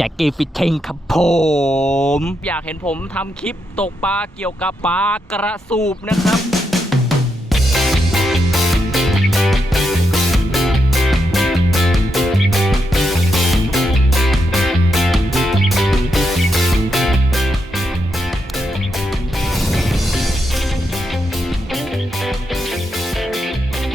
จ็คกี้ฟิชเชงครับผม อยากเห็นผมทำคลิปตกปลาเกี่ยวกับปลากระสูบนะครับ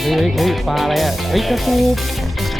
เฮ้ยเฮ้ยปลาอะไรอะเฮ้ยกระสูบ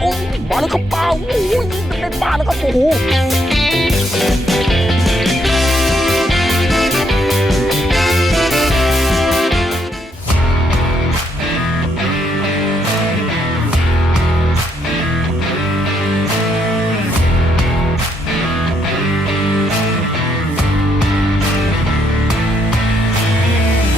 โอ้ยมาแล้วครับป้าโอ้ยเป็นป้าแล้วครับโอ้โห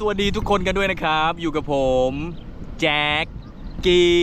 สวัสดีทุกคนกันด้วยนะครับ อยู่กับผมแจ็คกี้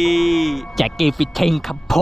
แจ็คกี้ฟิชเชงครับผ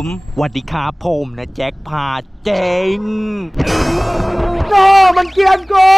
มสวัสดีครับผมนะแจ็คพาเจงโกมันเกลียนกู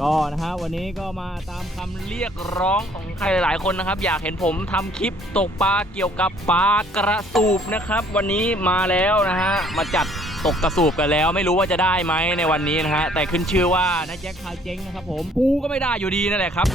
ก็นะฮะวันนี้ก็มาตามคำเรียกร้องของใครหลายๆคนนะครับ อยากเห็นผมทำคลิปตกปลาเกี่ยวกับปลากระสูบนะครับ วันนี้มาแล้วนะฮะมาจัด ตกกระสูบกันแล้ว ไม่รู้ว่าจะได้ไหมในวันนี้นะฮะแต่ขึ้นชื่อว่านะแจ็คพาเจ๊งนะครับผมกูก็ไม่ได้อยู่ดีนั่นแหละครับ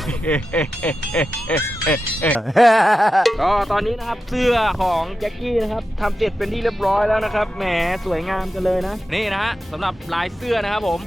ก็ตอนนี้นะครับเสื้อของแจ็คกี้นะครับทำเสร็จเป็นที่เรียบร้อยแล้วนะครับแหมสวยงามกันเลยนะนี่นะฮะสำหรับลายเสื้อนะครับผม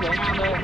สวยงามเลย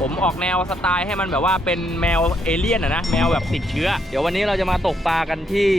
ผมออกแนวสไตล์ให้มันแบบว่าเป็นแมวเอเลี่ยนอะนะแมวแบบติดเชื้อ เดี๋ยววันนี้เราจะมาตกปลากันที่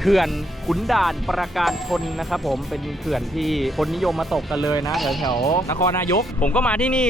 เขื่อนขุนด่านประการชนนะครับผมเป็นเขื่อนที่คนนิยมมาตกกันเลยนะแถวแถวๆนครนายก ผมก็มาที่นี่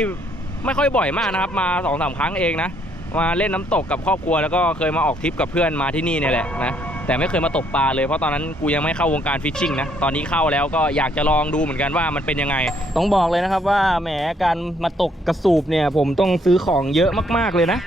ไม่ค่อยบ่อยมากนะครับ มาสองสามครั้งเองนะมาเล่นน้ำตกกับครอบครัวแล้วก็เคยมาออกทริปกับเพื่อนมาที่นี่เนี่ยแหละนะแต่ไม่เคยมาตกปลาเลยเพราะตอนนั้นกูยังไม่เข้าวงการฟิชชิ่งนะตอนนี้เข้าแล้วก็อยากจะลองดูเหมือนกันว่ามันเป็นยังไง ต้องบอกเลยนะครับว่าแหมการมาตกกระสูบเนี่ยผมต้องซื้อของเยอะมากๆเลยนะ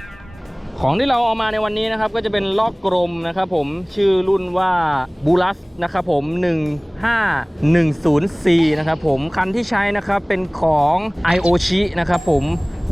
ของที่เราเอามาในวันนี้นะครับ ก็จะเป็นลอกกลมนะครับผมชื่อรุ่นว่าบูลัสนะครับผม 1510C นะครับผม คันที่ใช้นะครับเป็นของ IOCHI นะครับผม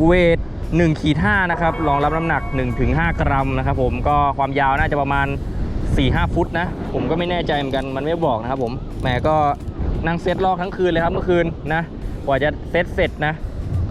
เวท1ขีด5นะครับรองรับน้ำหนัก 1-5 กรัมนะครับผมก็ความยาวน่าจะประมาณ 4-5 ฟุตนะ ผมก็ไม่แน่ใจเหมือนกันมันไม่บอกนะครับผมแหมก็นั่งเซตลอกทั้งคืนเลยครับเมื่อคืนนะกว่าจะเซตเสร็จนะ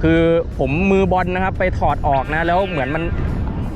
คือผมมือบอลนะครับไปถอดออกนะ แล้วเหมือนมัน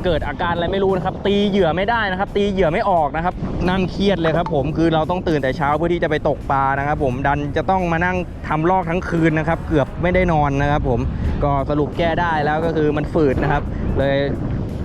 เกิดอาการอะไรไม่รู้นะครับ ตีเหยื่อไม่ได้นะครับ ตีเหยื่อไม่ออกนะครับ นั่งเครียดเลยครับ ผมคือเราต้องตื่นแต่เช้าเพื่อที่จะไปตกปลานะครับ ผมดันจะต้องมานั่งทำลอกทั้งคืนนะครับ เกือบไม่ได้นอนนะครับ ผมก็สรุปแก้ได้แล้วก็คือมันฝืดนะครับ เลย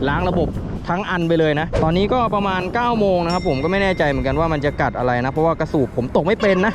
ล้างระบบทั้งอันไปเลยนะ ตอนนี้ก็ประมาณ9โมงนะครับ ผมก็ไม่แน่ใจเหมือนกันว่ามันจะกัดอะไรนะ เพราะว่ากระสูบผมตกไม่เป็นนะ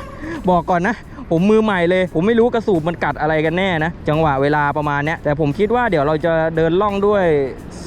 บอกก่อนนะ ผมมือใหม่เลย ผมไม่รู้กระสูบมันกัดอะไรกันแน่นะ จังหวะเวลาประมาณเนี้ยแต่ผมคิดว่าเดี๋ยวเราจะเดินล่องด้วย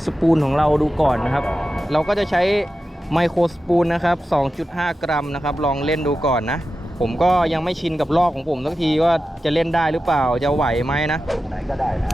สปูนของเราดูก่อนนะครับ เราก็จะใช้ไมโครสปูนนะครับ 2.5 กรัมนะครับ ลองเล่นดูก่อนนะ ผมก็ยังไม่ชินกับลอกของผมสักทีว่าจะเล่นได้หรือเปล่า จะไหวไหมนะไหนก็ได้นะ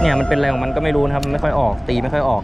เนี่ยมันเป็นอะไรของมันก็ไม่รู้นะครับ ไม่ค่อยออกตีไม่ค่อยออก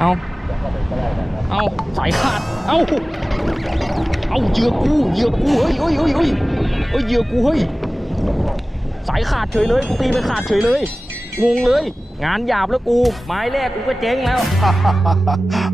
เอาเอาสายขาด เอาเอาเหยื่อกูเหยื่อกูเฮ้ยเฮ้ยเฮ้ยเฮ้ยเฮ้ยเหยื่อกูเฮ้ยสายขาดเฉยเลยกูตีไปขาดเฉยเลยงงเลย งานหยาบแล้วกู ไม้แรกกูก็เจ๊งแล้ว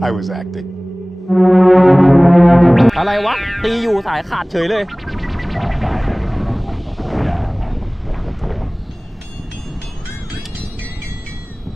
I was acting. อะไรวะ ตีอยู่สายขาดเฉยเลย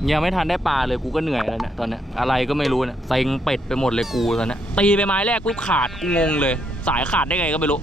ยังไม่ทันได้ปลาเลยกูก็เหนื่อยแล้วเนี่ยตอนเนี้ยอะไรก็ไม่รู้เนี่ยเซ็งเป็ดไปหมดเลยกูตอนเนี้ยตีไปไม้แรกปุ๊บขาดกูงงเลย สายขาดได้ไงก็ไม่รู้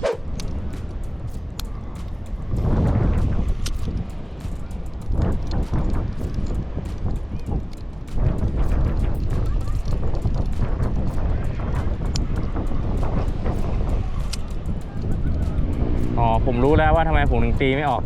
อ๋อผมรู้แล้วว่าทำไมผมถึงตีไม่ออก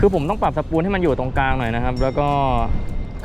คือผมต้องปรับสปูนให้มันอยู่ตรงกลางหน่อยนะครับ แล้วก็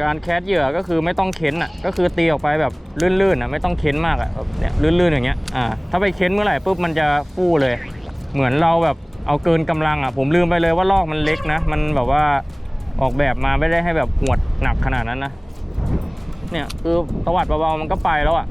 การแคสเหยื่อก็คือไม่ต้องเค้นอะก็คือตีออกไปแบบลื่นๆอะไม่ต้องเค้นมากอะแบบเนี่ยลื่นๆอย่างเงี้ยอ่าถ้าไปเค้นเมื่อไหร่ปุ๊บมันจะฟู่เลย เหมือนเราแบบเอาเกินกำลังอะผมลืมไปเลยว่าลอกมันเล็กนะ มันแบบว่าออกแบบมาไม่ได้ให้แบบหวดหนักขนาดนั้นนะเนี่ยคือตวัดเบาๆมันก็ไปแล้วอะ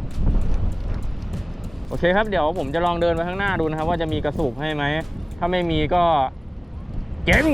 โอเคครับเดี๋ยวผมจะลองเดินไปข้างหน้าดูนะครับ ว่าจะมีกระสูบให้ไหมถ้าไม่มีก็เจ๊ง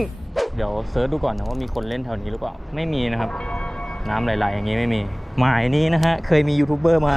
เดี๋ยวเซิร์ชดูก่อนนะว่ามีคนเล่นแถวนี้หรือเปล่า ไม่มีนะครับ น้ำไหลๆอย่างนี้ไม่มี หมายนี้นะฮะ เคยมียูทูบเบอร์มา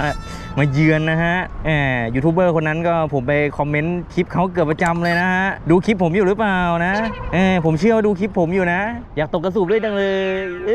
มาเยือนนะฮะแหมยูทูบเบอร์คนนั้นก็ผมไปคอมเมนต์คลิปเขาเกือบประจำเลยนะฮะ ดูคลิปผมอยู่หรือเปล่านะเออผมเชื่อว่าดูคลิปผมอยู่นะ อยากตกกระสูบด้วยจังเลยเ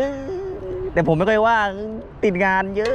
แต่ผมไม่ค่อยว่างติดงานเยอะ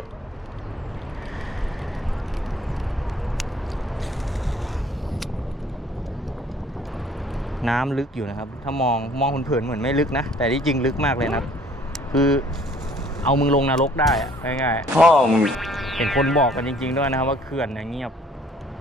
น้ำลึกอยู่นะครับ ถ้ามองมองเผินๆเหมือนไม่ลึกนะ แต่ที่จริงลึกมากเลยนะครับ คือเอามึงลงนรกได้อะง่ายๆพ่อมึงเห็นคนบอกกันจริง ๆ ด้วยนะครับ ว่าเขื่อนเนี่ยเงียบ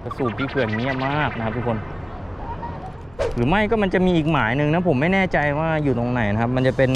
กระสูบที่เขื่อนเงียบมากนะครับทุกคน หรือไม่ก็มันจะมีอีกหมายหนึ่งนะผมไม่แน่ใจว่าอยู่ตรงไหนนะครับ มันจะเป็น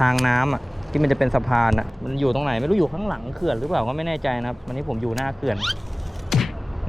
ทางน้ำอะที่มันจะเป็นสะพานอะมันอยู่ตรงไหนไม่รู้อยู่ข้างหลังเขื่อนหรือเปล่าก็ไม่แน่ใจนะครับวันนี้ผมอยู่หน้าเขื่อน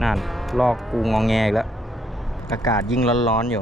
นั่นลอกกูงองแงอีกแล้วอากาศยิ่งร้อนๆอยู่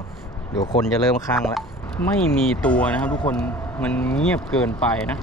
เดี๋ยวคนจะเริ่มค้างแล้วไม่มีตัวนะครับ ทุกคนมันเงียบเกินไปนะ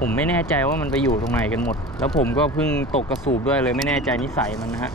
ผมไม่แน่ใจว่ามันไปอยู่ตรงไหนกันหมด แล้วผมก็เพิ่งตกกระสูบด้วยเลยไม่แน่ใจนิสัยมันนะฮะ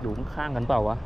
อยู่ข้างกันเปล่าวะ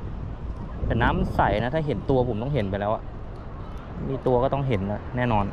แต่น้ำใสนะ ถ้าเห็นตัวผมต้องเห็นไปแล้วอะมีตัวก็ต้องเห็นนะแน่นอน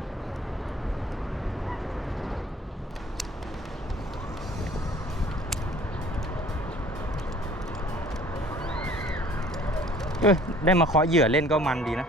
ได้มาเคาะเหยื่อเล่นก็มันดีนะ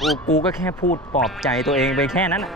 กูกูก็แค่พูดปลอบใจตัวเองไปแค่นั้นอะ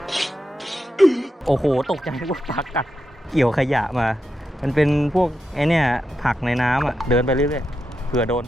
โอ้โห ตกใจว่าปลากัดเกี่ยวขยะมา มันเป็นพวกไอเนี่ยผักในน้ำอะเดินไปเรื่อยๆเผื่อโดน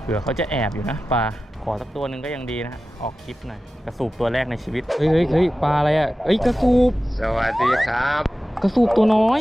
เผื่อเขาจะแอบอยู่นะปลา ขอสักตัวหนึ่งก็ยังดีนะฮะออกคลิปหน่อยกระสูบตัวแรกในชีวิตเฮ้ยเฮ้ยเฮ้ยปลาอะไรอะเอ้ยกระสูบสวัสดีครับ กระสูบตัวน้อย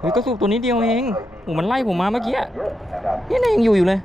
เฮ้ยกระสูบตัวนี้เดียวเองโอ้มันไล่ผมมาเมื่อกี้อะเนี่ยเนี่ยยังอยู่อยู่เลย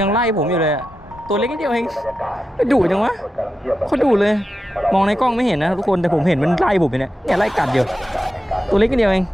ยังไล่ผมอยู่เลยอะตัวเล็กนิดเดียวเองไม่ดุจังวะเขาดุเลย มองในกล้องไม่เห็นนะทุกคนแต่ผมเห็นมันไล่ผมอยู่เนี่ยเนี่ยไล่กัดอยู่ตัวเล็กนิดเดียวเอง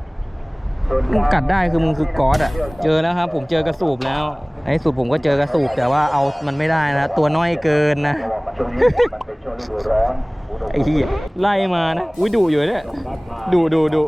มึงกัดได้คือมึงคือกอดอะ เจอแล้วครับ ผมเจอกระสูบแล้วไอ้สูบผมก็เจอกระสูบแต่ว่าเอามันไม่ได้นะตัวน้อยเกินนะไอ้เหี้ยไล่มานะอุ้ยดุอยู่เนี่ยดุดุดุ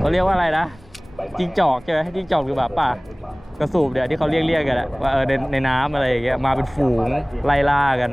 เขาเรียกว่าอะไรนะจิงจอกใช่ไหมจิงจอกหรือหมาป่ากระสูบเดี๋ยวที่เขาเรียกเรียกกันอะว่าเออในในน้ำอะไรอย่างเงี้ยมาเป็นฝูงไล่ล่ากัน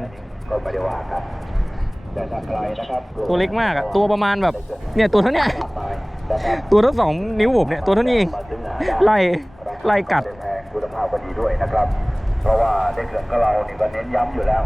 ตัวเล็กมากอะตัวประมาณแบบเนี่ยตัวเท่าเนี้ย ตัวเท่าสองนิ้วผมเนี่ยตัวเท่านี้เองไล่ไล่กัดคุณภาพก็ดีด้วยนะครับ เพราะว่าในเขื่อนของเรานี่ก็เน้นย้ำอยู่แล้ว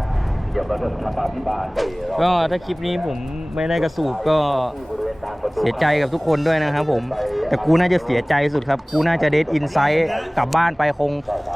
เกี่ยวกับเรื่องธรรมาภิบาลที่เราก็ถ้าคลิปนี้ผมไม่ได้กระสูบก็ที่บริเวณทางประตูเสียใจกับทุกคนด้วยนะครับผม แต่กูน่าจะเสียใจสุดครับ กูน่าจะเดทอินไซต์กลับบ้านไปคง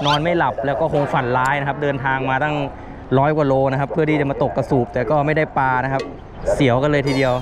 นอนไม่หลับ แล้วก็คงฝันร้ายนะครับ เดินทางมาตั้งร้อยกว่าโลนะครับ เพื่อที่จะมาตกกระสูบแต่ก็ไม่ได้ปลานะครับ เสียวกันเลยทีเดียว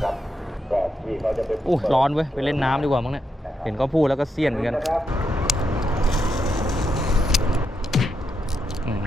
ก็ที่เขาจะเป็น อู้ร้อนเว้ย ไปเล่นน้ำดีกว่ามั้งเนี่ย เห็นเขาพูดแล้วก็เสี้ยนเหมือนกัน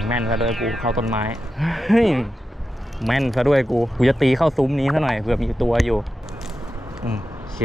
แม่นซะด้วยกูเข้าต้นไม้ แม่นซะด้วยกู กูจะตีเข้าซุ้มนี้ซะหน่อยเผื่อมีตัวอยู่อืมโอเค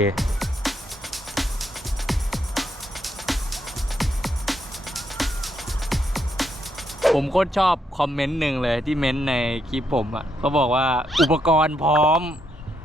ผมโคตรชอบคอมเมนต์หนึ่งเลยที่เม้นต์ในคลิปผมอะ่ะเขาบอกว่าอุปกรณ์พร้อม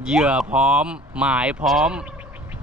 เหยื่อพร้อม หมายพร้อม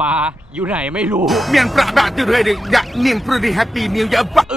ปลาอยู่ไหนไม่รู้ Miang prak dak tu deh dak ning prodi happy new ya pak. เอ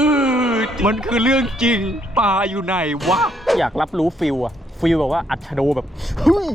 อมันคือเรื่องจริงปลาอยู่ไหนวะ อยากรับรู้ฟิลอะฟิลแบบว่าอัดชะโดแบบเฮ้ย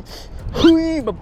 เฮ้ยแบบ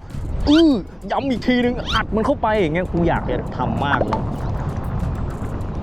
อือย้ำอีกทีนึงอัดมันเข้าไปอย่างเงี้ยกูอยากจะทำมากเลย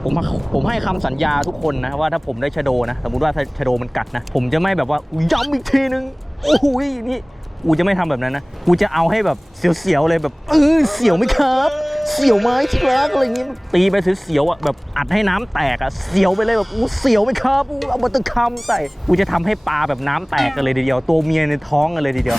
ผมผมให้คำสัญญาทุกคนนะว่าถ้าผมได้ชะโดนะ สมมติว่าถ้าชะโดมันกัดนะ ผมจะไม่แบบว่าอุ๊ยย้ำอีกทีนึง โอ้โหนี่ กูจะไม่ทำแบบนั้นนะ กูจะเอาให้แบบเสียวๆเลยแบบเออเสียวไหมครับ เสียวไหมที่รักอะไรอย่างงี้ตีไปเสียวๆอะแบบอัดให้น้ำแตกอะเสียวไปเลยแบบอู้เสียวไหมครับอู้เอามาตะคำใส่กูจะทำให้ปลาแบบน้ำแตกกันเลยทีเดียวตัวเมียในท้องกันเลยทีเดียว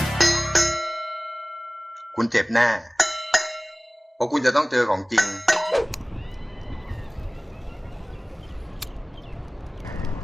คุณเจ็บแน่เพราะคุณจะต้องเจอของจริง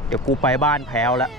เดี๋ยวกูไปบ้านแพ้วแล้ว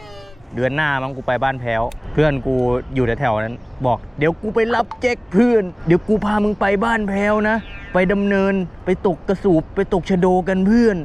เดือนหน้ามั้งกูไปบ้านแพ้วเพื่อนกูอยู่แถวๆนั้น บอกเดี๋ยวกูไปรับแจ็คเพื่อน เดี๋ยวกูพามึงไปบ้านแพลวนะ ไปดำเนินไปตกกระสูบไปตกชะโดกันเพื่อน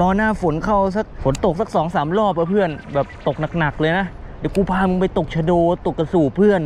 รอหน้าฝนเข้าสักฝนตกสักสองสามรอบอะเพื่อน แบบตกหนักๆเลยนะ เดี๋ยวกูพามึงไปตกชะโดตกกระสูบเพื่อน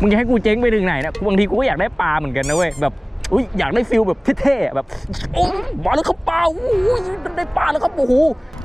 มึงจะให้กูเจ๊งไปถึงไหนนะบางทีกูก็อยากได้ปลาเหมือนกันนะเว้ยแบบ อุ้ยอยากได้ฟิลแบบเท่ๆแบบโอ้ยมาแล้วครับป้าอุ้ยได้ปลาแล้วครับโอ้โห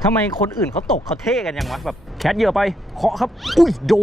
ทำไมคนอื่นเขาตกเขาเท่กันยังวะแบบแคทเยอะไปเคาะครับอุ้ยโด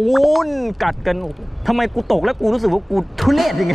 นกัดกันทำไมกูตกแล้วกูรู้สึกว่ากูทุเรศยังไง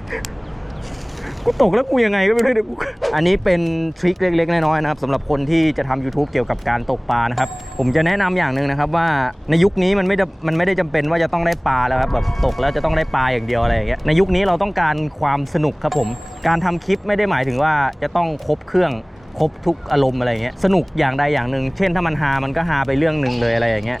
กูตกแล้วกูยังไงก็ไม่รู้เนี่ยกูอันนี้เป็นทริคเล็กๆน้อยๆนะครับสำหรับคนที่จะทำ YouTube เกี่ยวกับการตกปลานะครับ ผมจะแนะนำอย่างหนึ่งนะครับว่าในยุคนี้มันไม่ได้มันไม่ได้จำเป็นว่าจะต้องได้ปลาแล้วครับแบบตกแล้วจะต้องได้ปลาอย่างเดียวอะไรอย่างเงี้ยในยุคนี้เราต้องการความสนุกครับผม การทำคลิปไม่ได้หมายถึงว่าจะต้องครบเครื่องครบทุกอารมณ์อะไรเงี้ยสนุกอย่างใดอย่างหนึ่ง เช่น ถ้ามันฮามันก็ฮาไปเรื่องหนึ่งเลยอะไรอย่างเงี้ย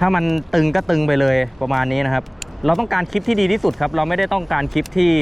ถ้ามันตึงก็ตึงไปเลยประมาณนี้นะครับ เราต้องการคลิปที่ดีที่สุดครับ เราไม่ได้ต้องการคลิปที่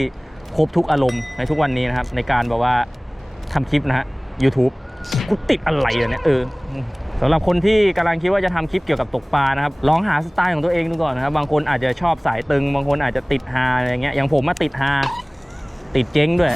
ครบทุกอารมณ์ในทุกวันนี้นะครับ ในการแบบว่าทำคลิปนะฮะ YouTube กูติดอะไรเนี่ยเออสำหรับคนที่กำลังคิดว่าจะทำคลิปเกี่ยวกับตกปลานะครับลองหาสไตล์ของตัวเองดูก่อนนะครับ บางคนอาจจะชอบสายตึง บางคนอาจจะติดฮาอะไรเงี้ยอย่างผมมาติดฮาติดเจ๊งด้วย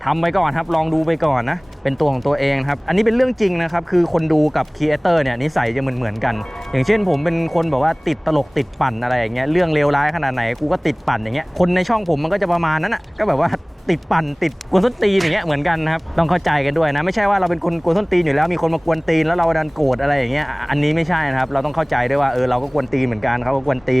ทำไปก่อนครับ ลองดูไปก่อนนะเป็นตัวของตัวเองครับ อันนี้เป็นเรื่องจริงนะครับ คือคนดูกับครีเอเตอร์เนี่ยนิสัยจะเหมือนเหมือนกัน อย่างเช่นผมเป็นคนแบบว่าติดตลกติดปั่นอะไรอย่างเงี้ยเรื่องเลวร้ายขนาดไหนกูก็ติดปั่นอย่างเงี้ยคนในช่องผมมันก็จะประมาณนั้นอะก็แบบว่าติดปั่นติดกวนส้นตีนอย่างเงี้ยเหมือนกันนะครับต้องเข้าใจกันด้วยนะ ไม่ใช่ว่าเราเป็นคนกวนส้นตีนอยู่แล้วมีคนมากวนตีนแล้วเราดันโกรธอะไรอย่างเงี้ยอันนี้ไม่ใช่นะครับเราต้องเข้าใจด้วยว่าเออเราก็กวนตีนเหมือนกันเขาก็กวนตี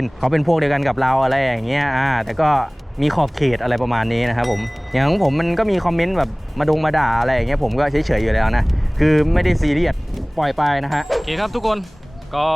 นเขาเป็นพวกเดียวกันกับเราอะไรอย่างเงี้ยอ่าแต่ก็มีขอบเขตอะไรประมาณนี้นะครับผมอย่างของผมมันก็มีคอมเมนต์แบบมาดงมาด่าอะไรอย่างเงี้ยผมก็เฉยๆอยู่แล้วนะคือไม่ได้ซีเรียสปล่อยไปนะฮะโอเคครับทุกคน ก็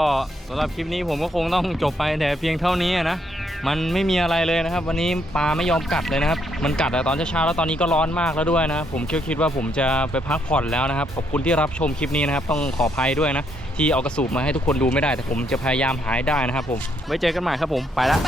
สำหรับคลิปนี้ผมก็คงต้องจบไปแต่เพียงเท่านี้นะมันไม่มีอะไรเลยนะครับ วันนี้ปลาไม่ยอมกัดเลยนะครับ มันกัดแต่ตอนเช้าๆแล้วตอนนี้ก็ร้อนมากแล้วด้วยนะ ผมเชื่อคิดว่าผมจะไปพักผ่อนแล้วนะครับ ขอบคุณที่รับชมคลิปนี้นะครับ ต้องขออภัยด้วยนะ ที่เอากระสูบมาให้ทุกคนดูไม่ได้ แต่ผมจะพยายามหายได้นะครับ ผมไว้เจอกันใหม่ครับผมไปแล้ว